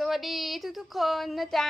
สวัสดีทุกๆคนนะจ๊ะ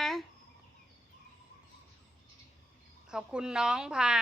ขอบคุณน้องพา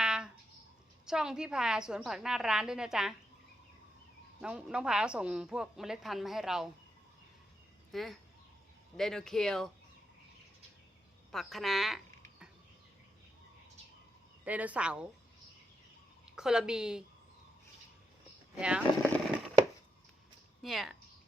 ช่องพี่พาสวนผักหน้าร้านด้วยนะจ๊ะ น้องน้องพาส่งพวกเมล็ดพันธุ์มาให้เราฮะไดโนเคลผักคะน้าไดโนเสาร์โคลาบี เดี๋ยว เนี่ย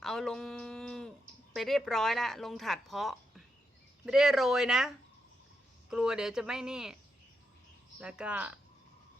เอาลง ไปเรียบร้อยแล้วลงถาดเพาะ ไม่ได้โรยนะ กลัวเดี๋ยวจะไม่นี่ แล้วก็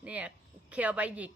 เนี่ยเคลใบหยิก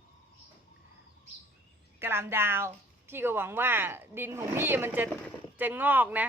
กระลำดาว พี่ก็หวังว่าดินของพี่มันจะจะงอกนะ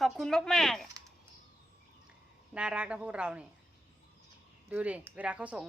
ขอบคุณมากๆ น่ารักนะพวกเราเนี่ยดูดิ เวลาเขาส่ง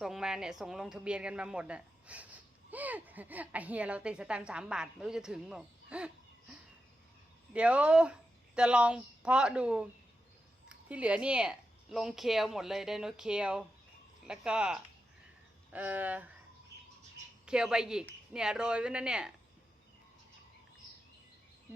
ส่งมาเนี่ย ส่งลงทะเบียนกันมาหมดน่ะไอเฮียเราติดสแตมสามบาท ไม่รู้จะถึงบอก เดี๋ยวจะลองเพาะดูที่เหลือเนี่ยลงเคลหมดเลยไดโนเคลแล้วก็เออเคลใบหยิกเนี่ยโรยไว้นะเนี่ย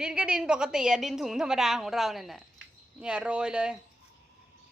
ดินก็ดินปกติอะดินถุงธรรมดาของเราเนี่ยนะเนี่ยโรยเลย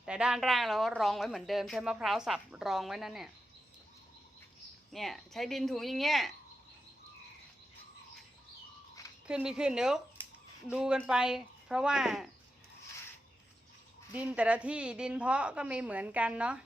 แต่ด้านล่างเราก็รองไว้เหมือนเดิมใช้มะพร้าวสับรองไว้นั่นเนี่ย เนี่ยใช้ดินถุงอย่างเงี้ยขึ้นไม่ขึ้นเดี๋ยว ดูกันไป เพราะว่า ดินแต่ละที่ดินเพาะก็ไม่เหมือนกันเนาะ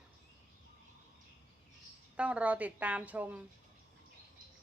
ต้องรอติดตามชม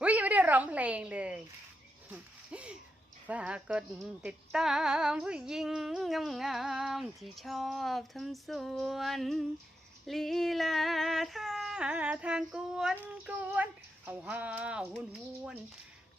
อุ้ยยังไม่ได้ร้องเพลงเลยฝากกดติดตามผู้หญิงงามๆที่ชอบทำสวนลีลาท่าทางกวนกวนเฮาฮาหุนหวน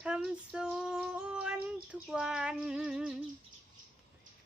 ทำสวนทุกวัน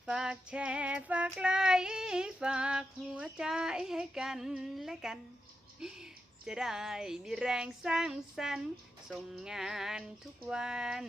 ฝากแชร์ฝากไลค์ฝากหัวใจให้กันและกัน จะได้มีแรงสร้างสรรค์ส่งงานทุกวัน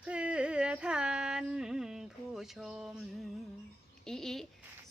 เพื่อท่านผู้ชม อีอี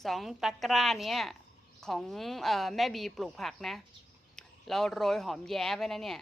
สองตะกร้าเนี้ยของอแม่บีปลูกผักนะ เราโรยหอมแย้ไว้นะเนี่ย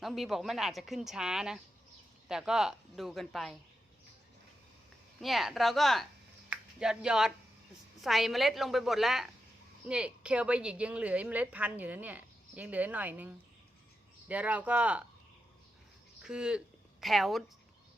น้องบีบอกมันอาจจะขึ้นช้านะ แต่ก็ดูกันไป เนี่ยเราก็หยอดหยอดใส่เมล็ดลงไปบดแล้วเนี่ยเคลใบหยิกยังเหลือเมล็ดพันธุ์อยู่นะเนี่ยยังเหลือหน่อยนึง เดี๋ยวเราก็คือแถว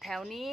แถวนี้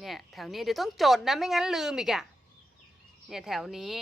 เนี่ยแถวนี้เดี๋ยวต้องจดนะไม่งั้นลืมอีกอะ่ะเนี่ยแถวนี้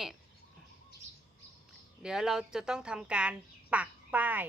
เดี๋ยวเราจะต้องทำการปักป้าย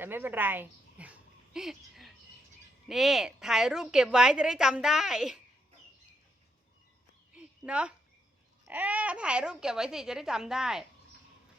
แต่ไม่เป็นไร นี่ถ่ายรูปเก็บไว้จะได้จำได้ เนาะเอ๊ถ่ายรูปเก็บไว้สิจะได้จำได้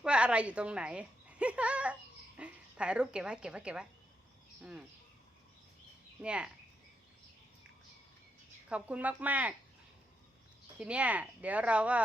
ว่าอะไรอยู่ตรงไหน ถ่ายรูปเก็บไว้เก็บไว้เก็บไว้เนี่ย ขอบคุณมาก ๆ ทีเนี้ยเดี๋ยวเราก็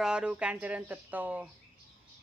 รอดูการเจริญเติบโต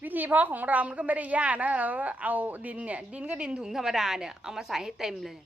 วิธีเพาะของเรามันก็ไม่ได้ยากนะเราก็เอาดินเนี่ย ดินก็ดินถุงธรรมดาเนี่ยเอามาใส่ให้เต็มเลย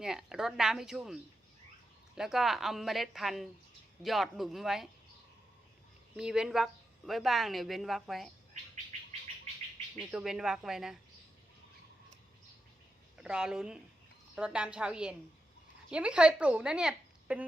เนี่ยรดน้ำให้ชุ่ม แล้วก็เอาเมล็ดพันธุ์หยอดหลุมไว้ มีเว้นวักไว้บ้างเนี่ยเว้นวักไว้ นี่ก็เว้นวักไว้นะ รอลุ้นรดน้ำเช้าเย็น ยังไม่เคยปลูกนะเนี่ยเป็น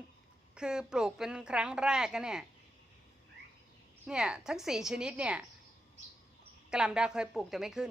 คือปลูกเป็นครั้งแรกนะเนี่ย เนี่ยทั้งสี่ชนิดเนี่ย กระหลำดาวเคยปลูกแต่ไม่ขึ้น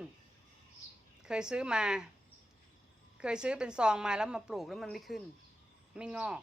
เคยซื้อมา เคยซื้อเป็นซองมาแล้วมาปลูกแล้วมันไม่ขึ้น ไม่งอก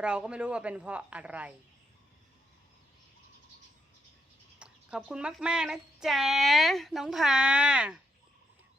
เราก็ไม่รู้ว่าเป็นเพราะอะไร ขอบคุณมาก ๆ นะจ๊ะ น้องพา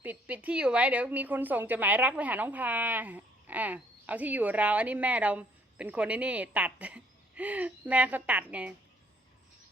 ปิดปิดที่อยู่ไว้เดี๋ยวมีคนส่งจดหมายรักไปหาน้องพา อะเอาที่อยู่เราอันนี้แม่เราเป็นคนนี่นี่ตัด แม่เขาตัดไง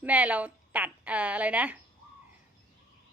แม่เราตัดเอ่ออะไรนะ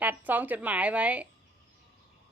ตัดซองจดหมายไว้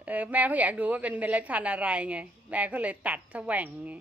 เออแม่เขาอยากดูว่าเป็นเมล็ดพันธุ์อะไรไง แม่ก็เลยตัดถแหว่งไง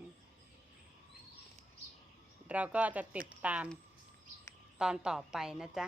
เราก็จะติดตามตอนต่อไปนะจ๊ะ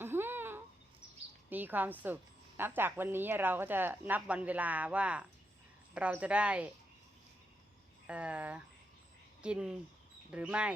อื้อหือมีความสุข นับจากวันนี้เราก็จะนับวันเวลาว่าเราจะได้อ่อกินหรือไม่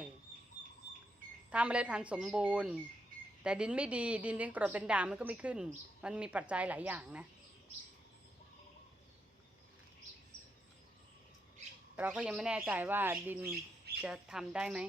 ถ้าเมล็ดพันธุ์สมบูรณ์ แต่ดินไม่ดีดินเป็นกรดเป็นด่างมันก็ไม่ขึ้น มันมีปัจจัยหลายอย่างนะ เราก็ยังไม่แน่ใจว่าดินจะทำได้ไหม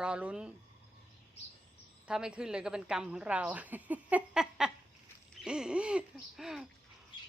รอลุ้น ถ้าไม่ขึ้นเลยก็เป็นกรรมของเรา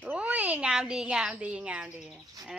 อุ้ยงามดีงามดีงามดี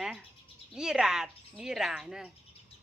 นะยี่ราดยี่ราเนะ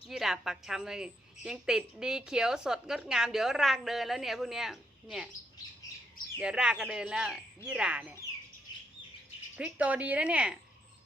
ยี่ราปักชำเลย ยังติดดีเขียวสดงดงาม เดี๋ยวรากเดินแล้วเนี่ยพวกเนี้ยเนี่ย เดี๋ยวรากก็เดินแล้วยี่ราเนี่ยพริกโตดีแล้วเนี่ย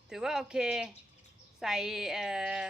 ถือว่าโอเค ใส่เอ่อ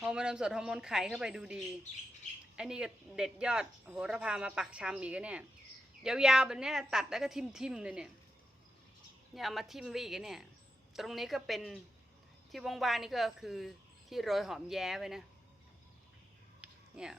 ฮอร์โมนนมสดฮอร์โมนไข่เข้าไปดูดีอันนี้ก็เด็ดยอดโหระพามาปักชำอีกแล้วเนี่ยยาวๆแบบเนี้ยตัดแล้วก็ทิ่มๆเลยเนี่ยเนี่ยเอามาทิมไว้อีกแล้วเนี่ย ตรงนี้ก็เป็นที่ว่างๆนี่ก็คือที่โรยหอมแย้ไว้นะ เนี่ย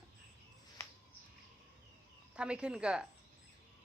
ถ้าไม่ขึ้นก็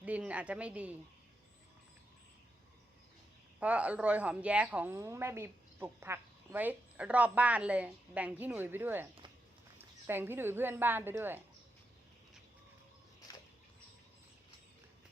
ดินอาจจะไม่ดี เพราะโรยหอมแย้ของแม่บีปลูกผักไว้รอบบ้านเลย แบ่งพี่หนุ่ยไปด้วย แบ่งพี่หนุ่ยเพื่อนบ้านไปด้วย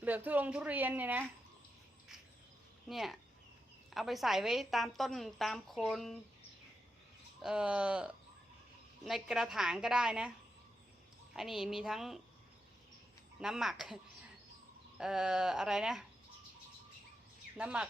เหลือกทุรงทุเรียนเนี่ยนะ เนี่ย เอาไปใส่ไว้ตามต้นตามโคน เอ่อ ในกระถางก็ได้นะ อันนี้มีทั้งน้ำหมัก เอ่อ อะไรนะ น้ำหมัก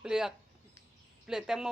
เปลือก เปลือกแตงโม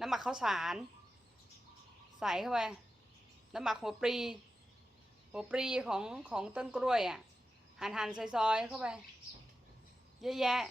น้ำหมักข้าวสาร ใส่เข้าไป น้ำหมักหัวปรีหัวปรีของของต้นกล้วยอะ หั่นหั่นซอยๆเข้าไป เยอะแยะ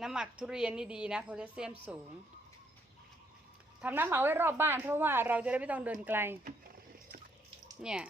น้ำหมักทุเรียนนี่ดีนะโพแทสเซียมสูง ทำน้ำหมักไว้รอบบ้าน เพราะว่าเราจะได้ไม่ต้องเดินไกล เนี่ย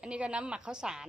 อันนี้ก็น้ำหมักข้าวสาร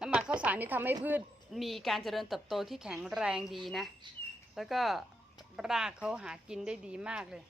น้ำหมักข้าวสารนี่ทำให้พืชมีการเจริญเติบโตที่แข็งแรงดีนะ แล้วก็รากเขาหากินได้ดีมากเลย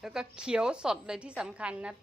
แล้วก็เขียวสดเลยที่สำคัญนะ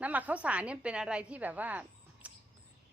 น้ำหมักข้าวสารเนี่ยเป็นอะไรที่แบบว่า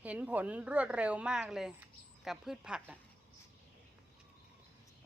เห็นผลรวดเร็วมากเลย กับพืชผักอะ่ะ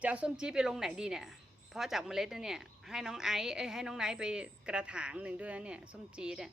จะเอาส้มจี๊ดไปลงไหนดีเนี่ย เพราะจากเมล็ดนะเนี่ย ให้น้องไอซ์เอ้ยให้น้องไนท์ไปกระถางหนึ่งด้วยนะเนี่ยส้มจี๊ดเนี่ย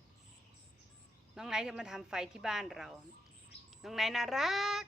น้องไนท์จะมาทำไฟที่บ้านเรา น้องไนท์น่ารัก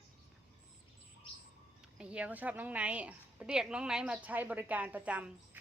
ไอเฮียก็ชอบน้องไนท์เรียกน้องไนท์มาใช้บริการประจ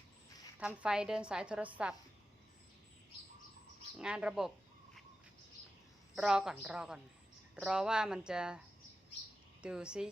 ำทำไฟเดินสายโทรศัพท์ งานระบบ รอก่อนรอก่อน รอว่ามันจะดูซิ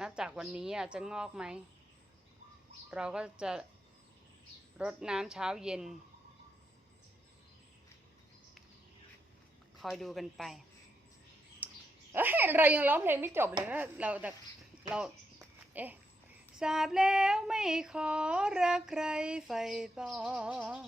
นับจากวันนี้อะจะงอกไหม เราก็จะรดน้ำเช้าเย็น คอยดูกันไป เอ้ยเรายังร้องเพลงไม่จบเลยนะเราแต่เรา เอ๊ะทราบแล้วไม่ขอรักใครไฟปอง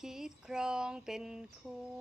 คิดครองเป็นคู่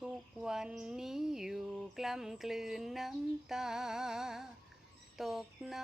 ทุกวันนี้อยู่กล้ำกลืนน้ำตา ตกไหน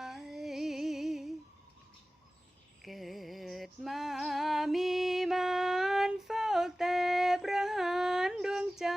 เกิดมามีมารเฝ้าแต่ประหารดวงใจ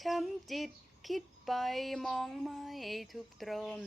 ช้ำจิตคิดไปมองไม่ทุกตรม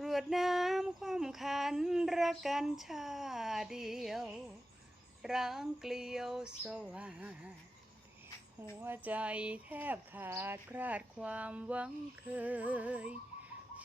รวดน้ำความขันรักกันชาเดียว ร้างเกลียวสว่างหัวใจแทบขาดคลาดความหวังเคย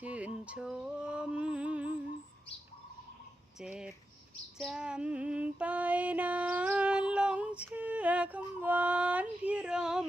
ชื่นชม เจ็บจำไปนานหลงเชื่อคำหวานพิรม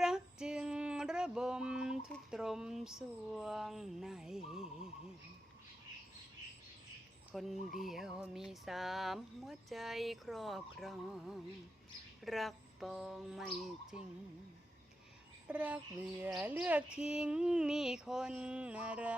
รักจึงระบมทุกตรมสวงในคนเดียวมีสามหัวใจครอบครอง รักปองไม่จริง รักเบื่อเลือกทิ้งนี่คนอะไร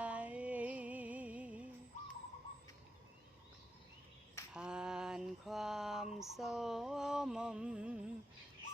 ผ่านความโสมม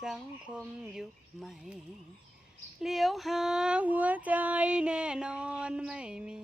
สังคมยุคใหม่ เลี้ยวหาหัวใจแน่นอนไม่มี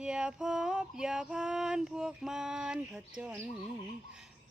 อย่าพบอย่าพานพวกมารผจญ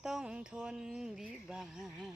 ต้องทนวิบา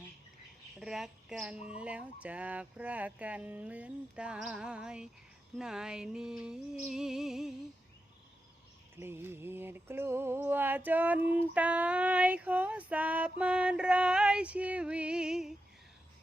กรักกันแล้วจากพรากกันเหมือนตายนายนี้ เกลียดกลัวจนตายขอสาบมารร้ายชีวี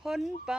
พ้นไป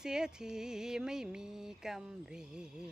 เสียทีไม่มีกรรมเว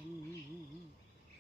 ร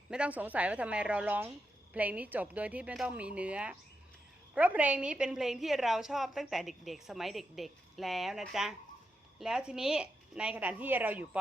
ไม่ต้องสงสัยว่าทำไมเราร้อง เพลงนี้จบโดยที่ไม่ต้องมีเนื้อ เพราะเพลงนี้เป็นเพลงที่เราชอบตั้งแต่เด็กๆ สมัยเด็กๆแล้วนะจ๊ะ แล้วทีนี้ในขณะที่เราอยู่ป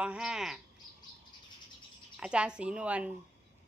.5 อาจารย์ศรีนวล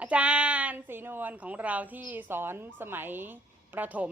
อาจารย์ศรีนวลของเราที่สอนสมัยประถม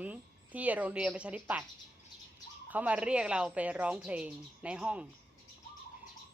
ที่โรงเรียนประชาธิปัตย์เขามาเรียกเราไปร้องเพลงในห้อง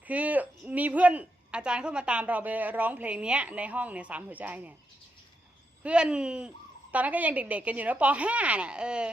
คือมีเพื่อนอาจารย์เข้ามาตามเราไปร้องเพลงเนี้ยในห้องเนี่ยสามหัวใจเนี่ย เพื่อน ตอนนั้นก็ยังเด็กๆกันอยู่นะป .5 น่ะเออ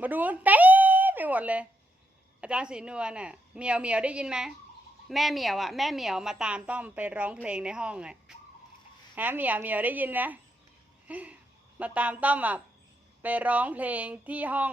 มาดูเต้ไปหมดเลย อาจารย์ศรีนวลน่ะเหมียวเหมียวได้ยินไหมแม่เหมียวอะแม่เหมียวมาตามต้อมไปร้องเพลงในห้องอะฮะเหมียวเหมียวได้ยินไหมมาตามต้อมอะไปร้องเพลงที่ห้อง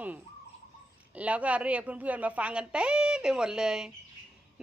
แล้วก็เรียกเพื่อนๆมาฟังกันเต้ไปหมดเลย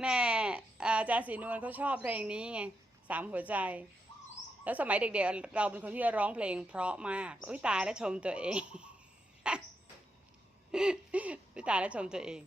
แม่อาจารย์ศรีนวลเขาชอบเพลงนี้ไงสามหัวใจ แล้วสมัยเด็กๆ เราเป็นคนที่ร้องเพลงเพราะมาก อุ้ยตายแล้วชมตัวเอง อุ้ยตายแล้วชมตัวเอง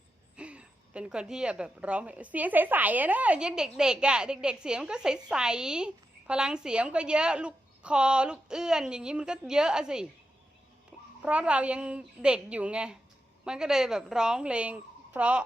เป็นคนที่แบบร้องเสียงใสๆอะนะยังเด็กๆอะ เด็ก ๆ เสียงมันก็ใสๆพลังเสียงก็เยอะลูกคอลูกเอื้อน อย่างนี้มันก็เยอะอะสิ เพราะเรายังเด็กอยู่ไง มันก็เลยแบบร้องเพลง เพราะ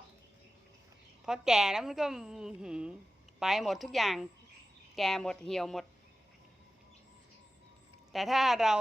พอแก่แล้วมันก็ไปหมดทุกอย่าง แก่หมดเหี่ยวหมด แต่ถ้าเรา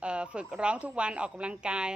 เฝึกร้องทุกวันออกกำลังกาย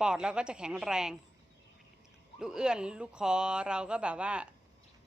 ปอดเราก็จะแข็งแรง ลูกเอื้อนลูกคอเราก็แบบว่า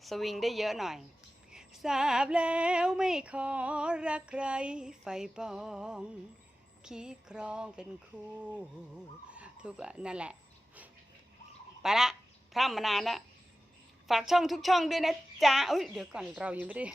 สวิงได้เยอะหน่อยทราบแล้วไม่ขอรักใครไฟปอง คิดครองเป็นคู่ ทุกนั่นแหละ ไปละพร่ำมานานล้วฝากช่องทุกช่องด้วยนะจ๊ะอุ้ยเดี๋ยวก่อนเรายังไม่ได้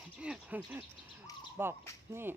บอกนี่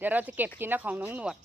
เดี๋ยวเราจะเก็บกินนะของน้องหนวด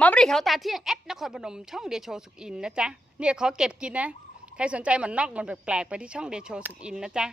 มาบริเขาตาเที่ยงแอดนครพนมช่องเดโชสุกอินนะจ๊ะเนี่ยขอเก็บกินนะ ใครสนใจมันนอกมันแปลกๆไปที่ช่องเดโชสุกอินนะจ๊ะ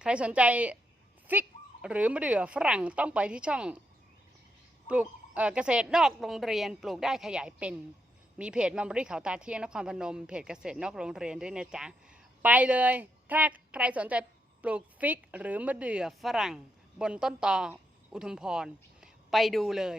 ใครสนใจฟิกหรือมะเดื่อฝรั่งต้องไปที่ช่องปลูกเอ่อเกษตรนอกโรงเรียนปลูกได้ขยายเป็น มีเพจมาบริเขาตาเที่ยงนครพนมเพจเกษตรนอกโรงเรียนด้วยนะจ๊ะไปเลย ถ้าใครสนใจปลูกฟิกหรือมะเดื่อฝรั่งบนต้นตออุทุมพร ไปดูเลย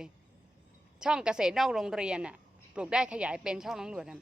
ช่องเกษตรนอกโรงเรียนน่ะ ปลูกได้ขยายเป็นช่องน้องหนวดนะ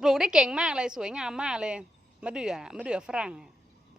ปลูกได้เก่งมากเลยสวยงามมากเลยมะเดื่อน่ะมะเดื่อฝรั่ง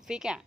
ฟิกอะ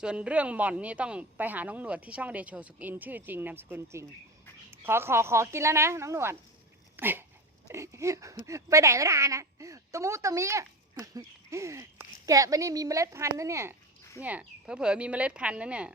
ส่วนเรื่องหม่อนนี่ต้องไปหาน้องหนวดที่ช่องเดโชสุกอินชื่อจริงนามสกุลจริง ขอขอขอกินแล้วนะน้องหนวด ไปไหนไม่ได้นะตะมุตะมิแกะไปนี่มีเมล็ดพันธุ์นะเนี่ย เนี่ยเผลอๆมีเมล็ดพันธุ์นะเนี่ย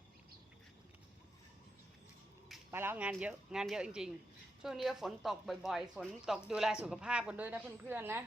ไปแล้วงานเยอะงานเยอะจริง ๆ ช่วงนี้ฝนตกบ่อย ๆ ฝนตกดูแลสุขภาพกันด้วยนะเพื่อนๆนะ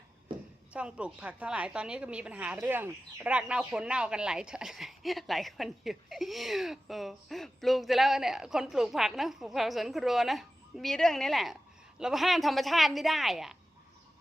ช่องปลูกผักทั้งหลายตอนนี้ก็มีปัญหาเรื่อง รากเน่าคนเน่ากันหลายหลายคนอยู่อปลูกเสร็จแล้วเนี่ยคนปลูกผักนะปลูกผักสวนครัวนะมีเรื่องนี้แหละ เราห้ามธรรมชาติไม่ได้อะ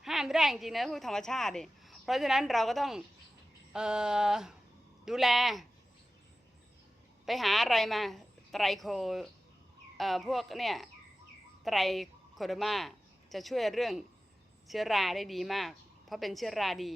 ห้ามไม่ได้จริงๆนะพวกธรรมชาติดิเพราะฉะนั้นเราก็ต้องเอ่อดูแล ไปหาอะไรมาไตรโค พวกเนี่ยไตรโคดมาจะช่วยเรื่องเชื้อราได้ดีมาก เพราะเป็นเชื้อราดี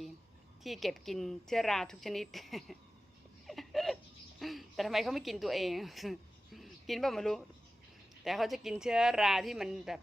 ที่เก็บกินเชื้อราทุกชนิด แต่ทำไมเขาไม่กินตัวเอง กินป่ะไม่รู้ แต่เขาจะกินเชื้อราที่มันแบบ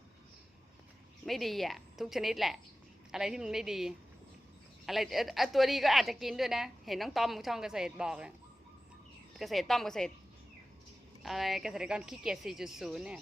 ไม่ดีอะ ทุกชนิดแหละ อะไรที่มันไม่ดี อะไรเออตัวดีก็อาจจะกินด้วยนะ เห็นน้องต้อมช่องเกษตรบอกอะเกษตรต้อมเกษตร อะไรเกษตรกรขี้เกียจ 4.0 เนี่ย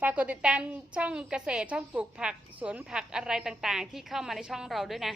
ฝากกดติดตามช่องเกษตรช่องปลูกผักสวนผักอะไรต่างๆ ที่เข้ามาในช่องเราด้วยนะ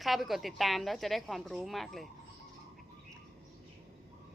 เข้าไปกดติดตามแล้วจะได้ความรู้มากเลย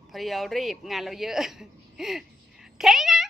พอดีเรารีบงานเราเยอะ แค่นี้นะ